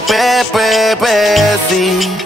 pepe, sí,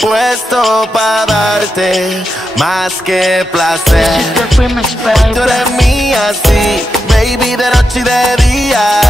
puesto para darte más que placer. Tú eres mía, sí, baby, de noche y de día.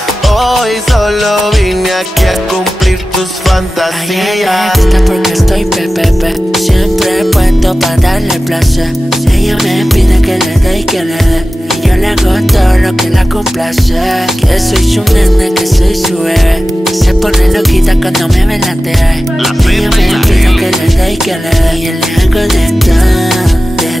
Hoy solo vine aquí a cumplir tus fantasías. Ay, me porque estoy pepepe, siempre puesto para darle placer. Si ella me pide que le dé y que le dé. Yo le hago todo lo que la complace. Que soy su nene, que soy su bebé. Se pone loquita cuando me ve la TV. Ella me pide que le dé y que le dé. Y le hago de todo, de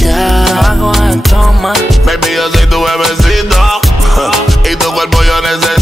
todo. Hago de toma. Baby, yo soy tu bebecito Y tu cuerpo yo necesito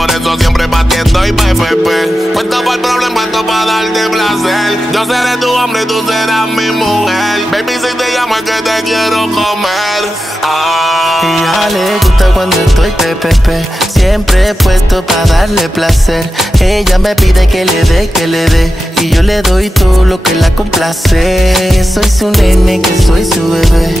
por eso siempre batiendo y PPP Puesto para el problema, puesto para darte placer Yo seré tu hombre y tú serás mi mujer Baby, si te llamo es que te quiero comer ah. Ella le gusta cuando estoy pepepe, siempre puesto para darle placer. Ella me pide que le dé, que le dé, y yo le doy todo lo que la complace. Soy su nene, que soy su bebé.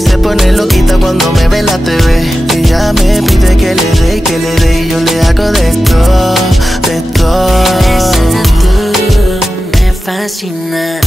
Se pone loquita cuando me ve la TV. Ella me pide que le dé, que le dé, y yo le hago de todo, de todo. Esa tú me fascina.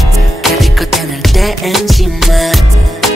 Qué rico tenerte encima.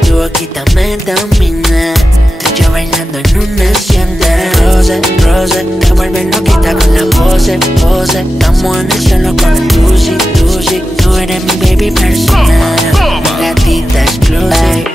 Tu boquita me domina. Tú y yo bailando en una hacienda. Rose, rose, te vuelves loquita con la pose, pose. Estamos en el cielo con el Lucy, Lucy. Tú eres mi baby personal. Mi gatita exclusive.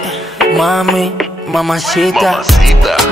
Mami, mamacita,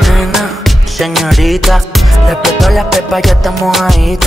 nena, señorita. Respeto la pepa, ya estamos ahí.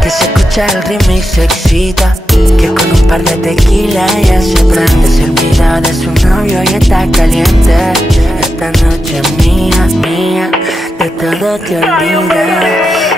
Que se escucha el remix, se excita. Que con un par de tequila ya se prende. Se olvida de su novio y está caliente. Esta noche es mía, mía. De todo te olvidas.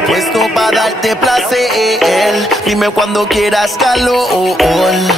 Puesto para darte placer. Dime cuando quieras calor.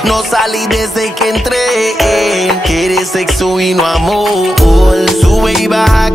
No salí desde que entré. Quieres sexo y no amor.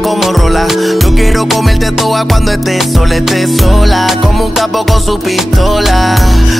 Como rola. Yo quiero comerte toda cuando estés sola, estés sola. Como un capo con su pistola.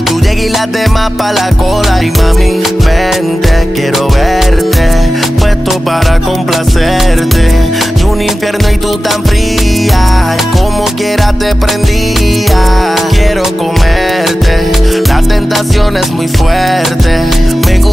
Tú llegas y las demás pa' la cola. Y mami, vente, quiero verte. Puesto para complacerte. Y un infierno y tú tan fría. Como quiera te prendía. Quiero comerte. La tentación es muy fuerte.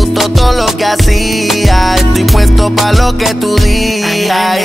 Gustó todo lo que hacía. Estoy puesto pa' lo que tú digas.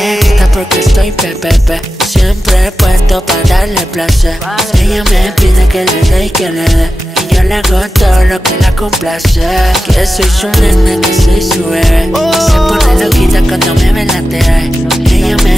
Porque estoy pepepe. Siempre puesto para darle placer. Ella me pide que le dé y que le dé. Y yo le hago todo lo que la complace. Que soy su nena, que soy su bebé. Se pone loquita cuando me ve la. Ella me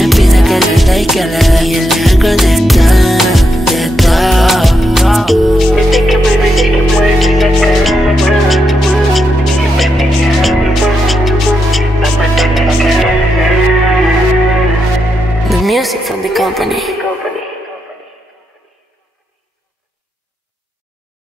music from the company.